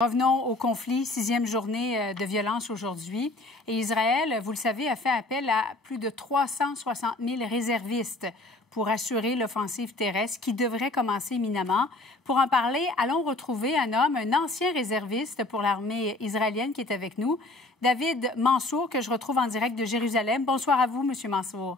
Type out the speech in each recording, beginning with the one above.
Revenons au conflit, sixième journée euh, de violence aujourd'hui. Et Israël, vous le savez, a fait appel à plus de 360 000 réservistes pour assurer l'offensive terrestre qui devrait commencer imminemment. Pour en parler, allons retrouver un homme, un ancien réserviste pour l'armée israélienne qui est avec nous, David Mansour, que je retrouve en direct de Jérusalem. Bonsoir à vous, Monsieur Mansour.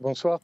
Bonsoir.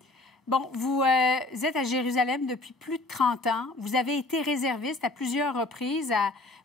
Bon, vous euh, êtes à Jérusalem depuis plus de 30 ans. Vous avez été réserviste à plusieurs reprises.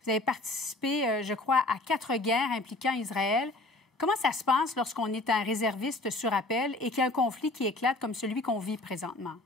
vous avez participé, euh, je crois, à quatre guerres impliquant Israël. Comment ça se passe lorsqu'on est un réserviste sur appel et qu'il y a un conflit qui éclate comme celui qu'on vit présentement?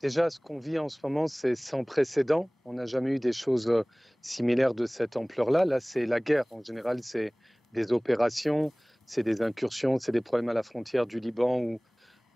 Déjà, ce qu'on vit en ce moment, c'est sans précédent. On n'a jamais eu des choses euh, similaires de cette ampleur-là. Là, c'est la guerre. En général, c'est des opérations, c'est des incursions, c'est des problèmes à la frontière du Liban ou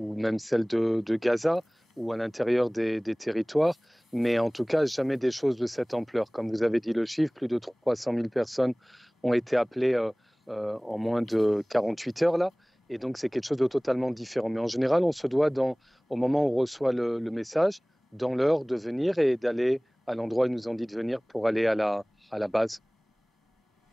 ou même celle de, Gaza ou à l'intérieur des, territoires, mais en tout cas jamais des choses de cette ampleur. Comme vous avez dit le chiffre, plus de 300 000 personnes ont été appelées euh, euh, en moins de 48 heures là, et donc c'est quelque chose de totalement différent. Mais en général, on se doit, dans, au moment où on reçoit le, message, dans l'heure de venir et d'aller à l'endroit où ils nous ont dit de venir pour aller à la, à la base.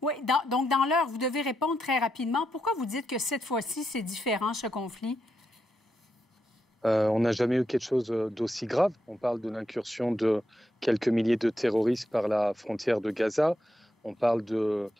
Oui, donc dans l'heure, vous devez répondre très rapidement. Pourquoi vous dites que cette fois-ci, c'est différent, ce conflit? Euh, on n'a jamais eu quelque chose euh, d'aussi grave. On parle de l'incursion de quelques milliers de terroristes par la frontière de Gaza. On parle de,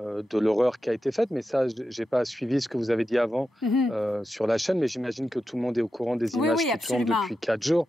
euh, de l'horreur qui a été faite, mais ça, je n'ai pas suivi ce que vous avez dit avant mhm. sur la chaîne, mais j'imagine que tout le monde est au courant des images qui tournent depuis quatre jours.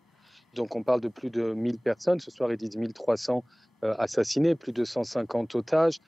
Donc on parle de plus de 1000 personnes. Ce soir, ils disent 1300 assassinés, plus de 150 otages,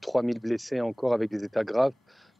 3000 blessés encore avec des états graves.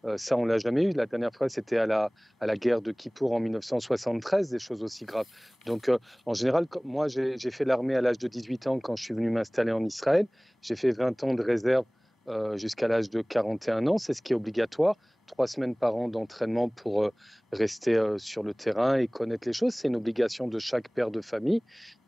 Euh, ça, on l'a jamais eu. La dernière fois, c'était à la, à la guerre de Kippour en 1973, des choses aussi graves. Donc, euh, en général, moi, j'ai fait l'armée à l'âge de 18 ans quand je suis venu m'installer en Israël. J'ai fait 20 ans de réserve euh, jusqu'à l'âge de 41 ans. C'est ce qui est obligatoire. Trois semaines par an d'entraînement pour rester sur le terrain et connaître les choses. C'est une obligation de chaque père de famille.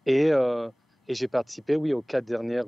Et, et j'ai participé, oui, aux quatre dernières,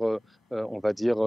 on va dire,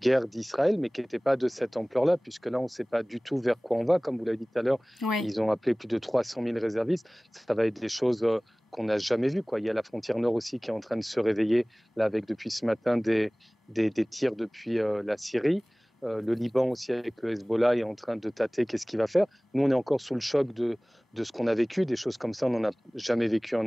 guerre d'Israël, mais qui n'était pas de cette ampleur-là, puisque là, on ne sait pas du tout vers quoi on va. Comme vous l'avez dit tout à l'heure, ils ont appelé plus de 300 000 réservistes. Ça va être des choses euh, qu'on n'a jamais vues. Quoi. Il y a la frontière nord aussi qui est en train de se réveiller, là, avec depuis ce matin des, des, tirs depuis euh, la Syrie. Euh, le Liban aussi avec le Hezbollah est en train de tâter qu'est-ce qu'il va faire. Nous, on est encore sous le choc de, de ce qu'on a vécu, des choses comme ça, on n'en a jamais vécu en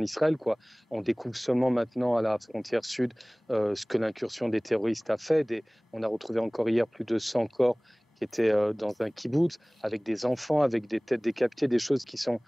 Israël. Quoi. On découvre seulement maintenant à la frontière sud euh, ce que l'incursion des terroristes a fait. on a retrouvé encore hier plus de 100 corps qui étaient euh, dans un kibbutz, avec des enfants, avec des têtes décapitées, des choses qui sont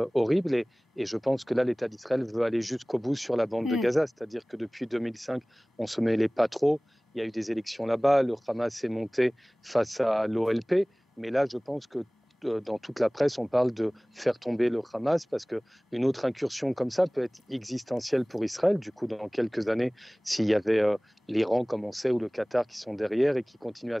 horribles. Et, et, je pense que là, l'État d'Israël veut aller jusqu'au bout sur la bande de mm. Gaza, c'est-à-dire que depuis 2005, on se mêlait pas trop. Il y a eu des élections là-bas, le Hamas est monté face à l'OLP, mais là, je pense que dans toute la presse, on parle de faire tomber le Hamas parce qu'une autre incursion comme ça peut être existentielle pour Israël. Du coup, dans quelques années, s'il y avait euh, l'Iran, comme on sait, ou le Qatar qui sont derrière et qui continuent à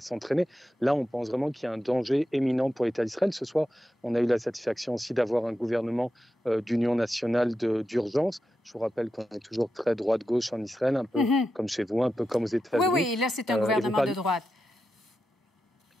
s'entraîner, là, on pense vraiment qu'il y a un danger éminent pour l'État d'Israël. Ce soir, on a eu la satisfaction aussi d'avoir un gouvernement euh, d'union nationale d'urgence. Je vous rappelle qu'on est toujours très droite-gauche en Israël, un peu mm-hmm. comme chez vous, un peu comme aux États-Unis. Oui, oui, là, c'est un gouvernement de droite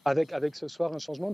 avec, avec ce soir un changement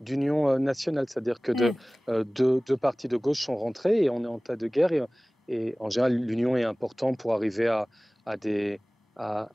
d'union euh, nationale, c'est-à-dire que de, mm. euh, deux, partis de gauche sont rentrés et on est en tas de guerre. Et, et en général, l'union est importante pour arriver à, à des, à,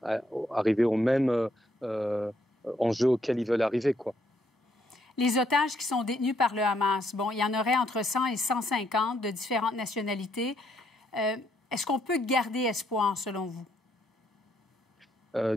arriver au même euh, enjeu auquel ils veulent arriver, quoi. Les otages qui sont détenus par le Hamas, bon, il y en aurait entre 100 et 150 de différentes nationalités. Est-ce qu'on peut garder espoir, selon vous?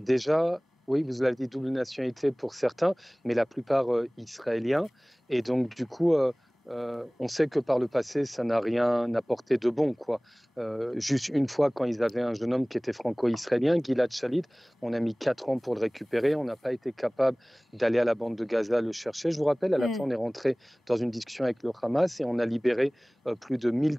déjà, oui, vous l'avez dit, double nationalité pour certains, mais la plupart euh, israéliens. Et donc, du coup, euh, euh, on sait que par le passé, ça n'a rien apporté de bon. Quoi. Euh, juste une fois, quand ils avaient un jeune homme qui était franco-israélien, Gilad Shalit, on a mis quatre ans pour le récupérer. On n'a pas été capable d'aller à la bande de Gaza le chercher. Je vous rappelle, à la mm. fin, on est rentré dans une discussion avec le Hamas et on a libéré euh, plus de 1000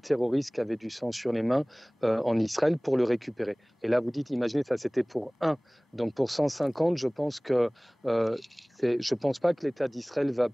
terroristes qui avaient du sang sur les mains en Israël pour le récupérer. Et là, vous dites, imaginez, ça c'était pour un. Donc pour 150, je pense que je pense pas que l'État d'Israël va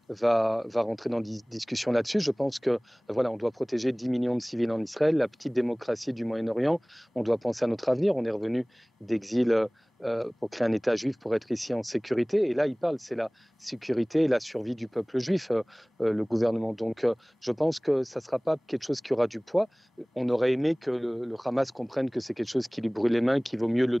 va, va rentrer dans des discussions là-dessus. Je pense que voilà, on doit protéger 10 millions de civils en Israël, la petite démocratie du Moyen-Orient. On doit penser à notre avenir. On est revenu d'exil euh, pour créer un État juif, pour être ici en sécurité. Et là, il parle, c'est la sécurité et la survie du peuple juif, euh, euh, le gouvernement. Donc, je pense que ça ne sera pas quelque chose qui aura du poids. On aurait aimé que le, Hamas comprenne que c'est quelque chose qui lui brûle les mains, qu'il vaut mieux le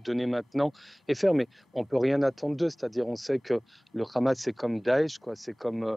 donner maintenant et faire. Mais on ne peut rien attendre d'eux. C'est-à-dire, on sait que le Hamas, c'est comme Daesh, quoi. C'est comme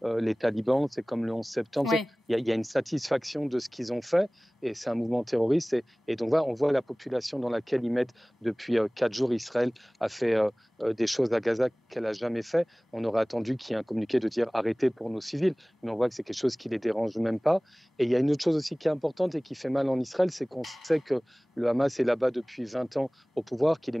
les talibans, c'est comme le 11 septembre. Il, y a, une satisfaction de ce qu'ils ont fait et c'est un mouvement terroriste. Et, et donc, voilà, on voit la population dans laquelle ils mettent depuis quatre jours Israël a fait euh, euh, des choses à Gaza qu'elle n'a jamais fait. On aurait attendu qu'il y ait un communiqué de dire arrêtez pour nos civils. Mais on voit que c'est quelque chose qui les dérange même pas. Et il y a une autre chose aussi qui est importante et qui fait mal en Israël, c'est qu'on sait que le Hamas est là-bas depuis 20 ans au pouvoir, qu'il est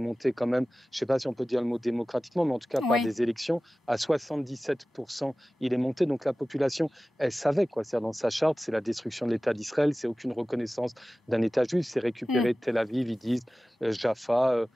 monté quand même, je ne sais pas si on peut dire le mot démocratiquement, mais en tout cas par des élections, à 77%. Il est monté, donc la population, elle savait quoi. C'est dans sa charte, c'est la destruction de l'État d'Israël, c'est aucune reconnaissance d'un État juif, c'est récupérer mm. Tel Aviv, ils disent euh, Jaffa, euh,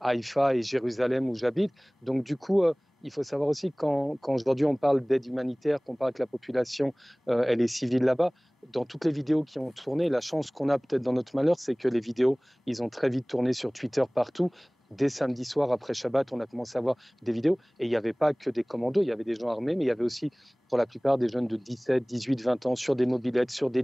Haïfa et Jérusalem où j'habite. Donc du coup, il faut savoir aussi quand, quand aujourd'hui on parle d'aide humanitaire, qu'on parle que la population, elle est civile là-bas, dans toutes les vidéos qui ont tourné, la chance qu'on a peut-être dans notre malheur, c'est que les vidéos, ils ont très vite tourné sur Twitter partout. Dès samedi soir, après Shabbat, on a commencé à voir des vidéos. Et il n'y avait pas que des commandos, il y avait des gens armés, mais il y avait aussi, pour la plupart, des jeunes de 17, 18, 20 ans sur des mobilettes, sur des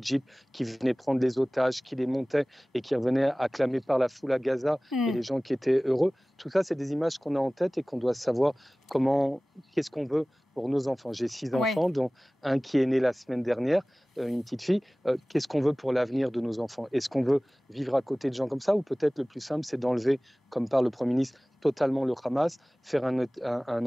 jeeps, qui venaient prendre les otages, qui les montaient et qui revenaient acclamés par la foule à Gaza et mm. les gens qui étaient heureux. Tout ça, c'est des images qu'on a en tête et qu'on doit savoir comment, qu'est-ce qu'on veut pour nos enfants. J'ai six enfants, dont un qui est né la semaine dernière, euh, une petite fille. Euh, qu'est-ce qu'on veut pour l'avenir de nos enfants? Est-ce qu'on veut vivre à côté de gens comme ça? Ou peut-être le plus simple, c'est d'enlever, comme par le Premier ministre, totalement le Hamas, faire un, un,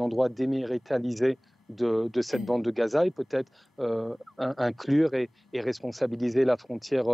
endroit déméritalisé de, cette bande de Gaza et peut-être euh, inclure et, responsabiliser la frontière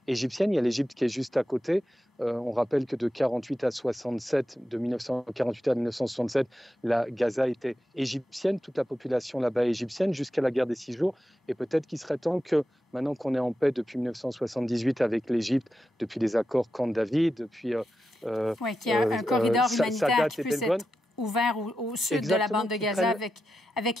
égyptienne. Il y a l'Égypte qui est juste à côté. Euh, on rappelle que de 48 à 67, de 1948 à 1967, la Gaza était égyptienne, toute la population là-bas est égyptienne jusqu'à la guerre des six jours. Et peut-être qu'il serait temps que, maintenant qu'on est en paix depuis 1978 avec l'Égypte, depuis les accords Camp David, depuis euh, euh, oui, qu'il y a un corridor humanitaire qui puisse être ouvert au, sud de la bande de Gaza avec, avec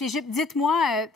l'Égypte. Dites-moi,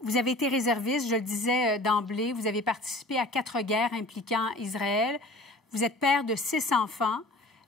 vous avez été réserviste, je le disais d'emblée, vous avez participé à quatre guerres impliquant Israël. Vous êtes père de six enfants.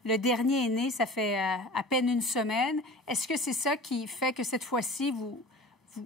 Le dernier est né, ça fait euh, à peine une semaine. Est-ce que c'est ça qui fait que cette fois-ci, vous,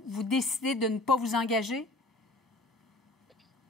vous, décidez de ne pas vous engager?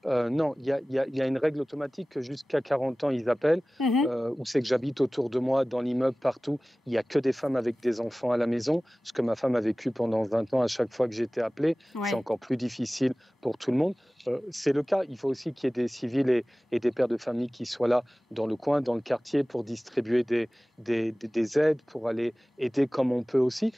Euh, non, il y, a, une règle automatique que jusqu'à 40 ans, ils appellent, mm-hmm. euh, où c'est que j'habite autour de moi, dans l'immeuble, partout. Il n'y a que des femmes avec des enfants à la maison, ce que ma femme a vécu pendant 20 ans à chaque fois que j'étais appelé. C'est encore plus difficile pour tout le monde. Euh, c'est le cas. Il faut aussi qu'il y ait des civils et, des pères de famille qui soient là dans le coin, dans le quartier, pour distribuer des, des, aides, pour aller aider comme on peut aussi.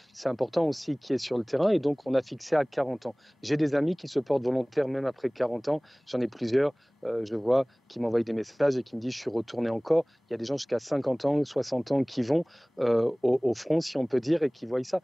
C'est important aussi qu'il y ait sur le terrain. Et donc, on a fixé à 40 ans. J'ai des amis qui se portent volontaires même après 40 ans. J'en ai plusieurs, euh, je vois, qui m'envoient des messages et qui me disent je suis retourné encore. Il y a des gens jusqu'à 50 ans, 60 ans qui vont euh, au, front, si on peut dire, et qui voient ça.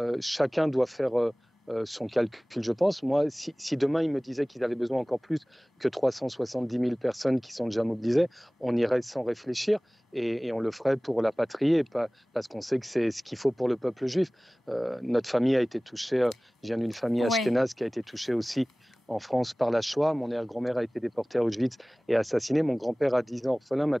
chacun doit faire euh, son calcul, je pense. Moi, si, demain il me disait qu'ils avaient besoin encore plus que 370 000 personnes qui sont déjà mobilisées, on irait sans réfléchir et, on le ferait pour la patrie pas, parce qu'on sait que c'est ce qu'il faut pour le peuple juif. Euh, notre famille a été touchée, euh, je viens d'une famille ashkénaze qui a été touchée aussi en France par la Shoah. Mon arrière-grand-mère a été déportée à Auschwitz et assassinée. Mon grand-père, à 10 ans orphelin, m'a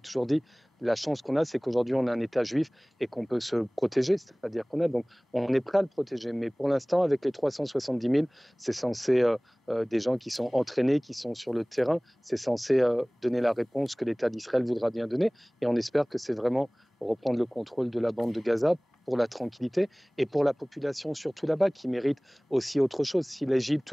toujours dit la chance qu'on a, c'est qu'aujourd'hui, on a un État juif et qu'on peut se protéger. C'est-à-dire qu'on a, donc, on est prêt à le protéger. Mais pour l'instant, avec les 370 000, c'est censé euh, euh, des gens qui sont entraînés, qui sont sur le terrain. C'est censé euh, donner la réponse que l'État d'Israël voudra bien donner. Et on espère que c'est vraiment reprendre le contrôle de la bande de Gaza pour la tranquillité et pour la population surtout là-bas qui mérite aussi autre chose. Si l'Égypte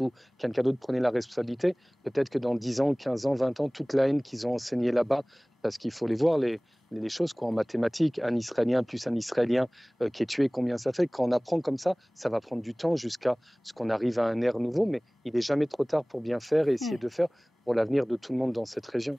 ou quelqu'un d'autre prenait la responsabilité, peut-être que dans 10 ans, 15 ans, 20 ans, toute la haine qu'ils ont enseignée là-bas, parce qu'il faut les voir, les, les choses quoi, en mathématiques, un Israélien plus un Israélien euh, qui est tué, combien ça fait? Quand on apprend comme ça, ça va prendre du temps jusqu'à ce qu'on arrive à un air nouveau, mais il n'est jamais trop tard pour bien faire et essayer hmm. de faire pour l'avenir de tout le monde dans cette région.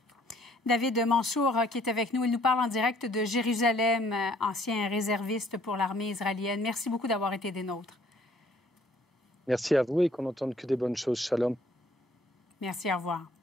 David Mansour, euh, qui est avec nous. Il nous parle en direct de Jérusalem, euh, ancien réserviste pour l'armée israélienne. Merci beaucoup d'avoir été des nôtres. Merci à vous et qu'on n'entende que des bonnes choses. Shalom. Merci, au revoir.